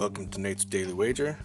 Welcome to Nate's Daily Wager.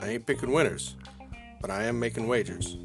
I ain't picking winners, but I am making wagers.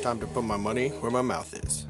Time to put my money where my mouth is.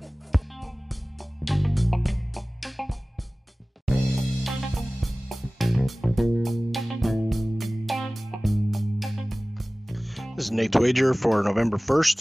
This is Nate's Wager for November 1st,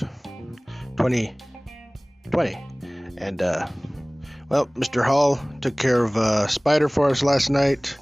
2020. And, uh, well, Mr. Hall took care of uh, Spider for us last night,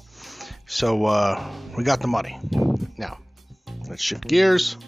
so uh, we got the money. Now, let's shift gears.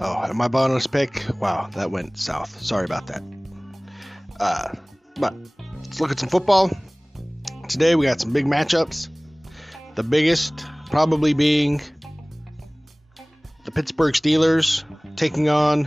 Oh, and my bonus pick, wow, that went south. Sorry about that. Uh, but let's look at some football. Today we got some big matchups. The biggest probably being the Pittsburgh Steelers taking on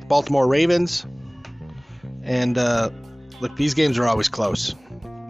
the Baltimore Ravens. And uh, look, these games are always close.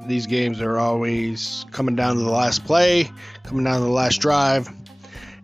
These games are always coming down to the last play, coming down to the last drive.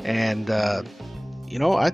And, uh, you know, I,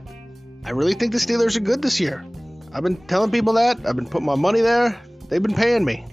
I really think the Steelers are good this year. I've been telling people that. I've been putting my money there. They've been paying me.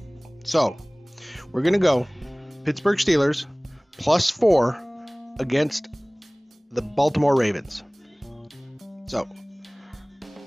So, we're to go Pittsburgh Steelers plus four against the Baltimore Ravens. So,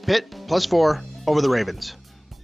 Pitt plus four over the Ravens,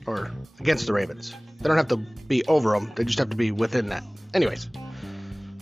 or against the Ravens. They don't have to be over them, they just have to be within that. Anyways,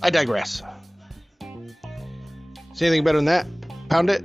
I digress. See anything better than that? Pound it.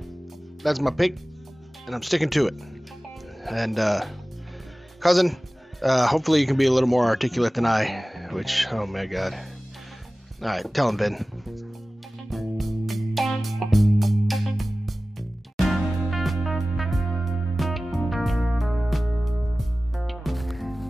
That's my pick, and I'm sticking to it. And, uh, cousin, uh, hopefully you can be a little more articulate than I, which, oh my god. Alright, tell him, Ben.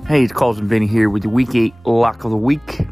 Hey, it's Cousin Vinny here with the Week 8 Lock of the Week.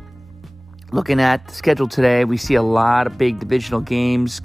Looking at the schedule today, we see a lot of big divisional games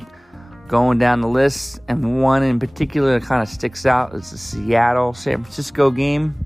going down the list, and one in particular that kind of sticks out is the Seattle San Francisco game.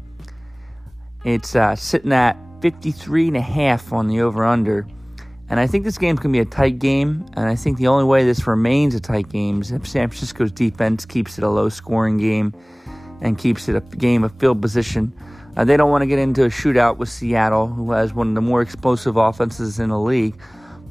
It's uh, sitting at 53 and a half on the over under. And I think this game's going to be a tight game. And I think the only way this remains a tight game is if San Francisco's defense keeps it a low scoring game and keeps it a game of field position. Uh, they don't want to get into a shootout with Seattle, who has one of the more explosive offenses in the league.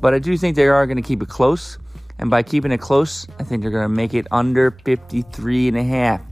But I do think they are going to keep it close. And by keeping it close, I think they're going to make it under 53 and a half.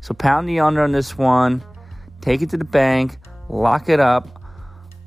So pound the under on this one. Take it to the bank. Lock it up.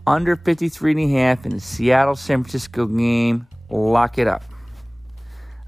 Under 53 and a half in the Seattle San Francisco game. Lock it up.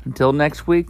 Until next week,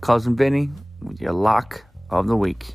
Cousin Vinny with your lock of the week.